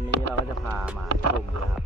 วันนี้เราก็จะพามาชมนะครับ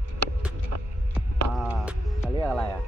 อ่าเขาเรียกอะไรอะ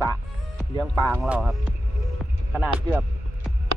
สระเลี้ยงปลาของเราครับ ขนาดเกือบ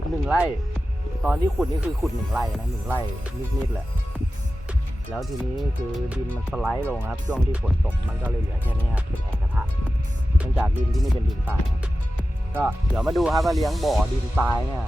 หนึ่งไร่ ตอนที่ขุดนี่คือขุดหนึ่งไร่นะหนึ่งไร่นิดๆแหละ แล้วทีนี้คือดินมันสไลด์ลงครับ ช่วงที่ฝนตกมันก็เลยเหลือแค่นี้ครับเป็นแอ่งกระทะเนื่องจากดินที่นี่เป็นดินทรายครับก็เดี๋ยวมาดูครับว่าเลี้ยงบ่อดินทรายเนี่ย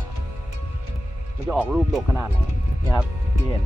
มันจะออกลูกดกขนาดไหนนี่ครับที่เห็น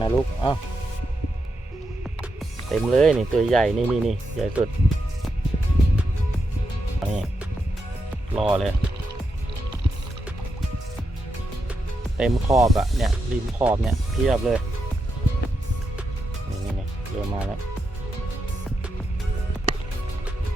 นะลูก เอ้า เต็มเลยนี่ตัวใหญ่นี่นี่นี่ใหญ่สุด นี่รอเลย เต็มขอบอะเนี่ย ริมขอบเนี่ยเพียบเลย นี่นี่นี่เริ่มมาแล้ว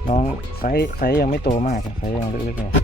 น้องไซส์ไซส์ยังไม่โตมากอะไซส์ยังเล็กๆไงเ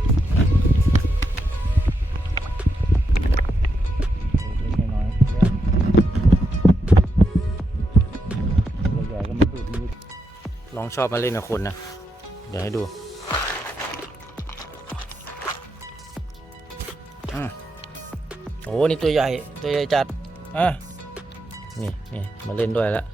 น้องชอบมาเล่นกับคนนะ เดี๋ยวให้ดูอโอ้นี่ตัวใหญ่ ตัวใหญ่จัด อะ นี่นี่มาเล่นด้วยแล้ว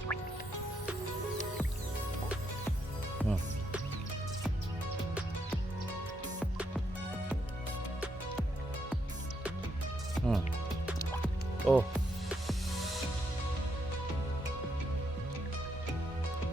อืมโอ้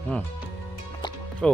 อืม โอ้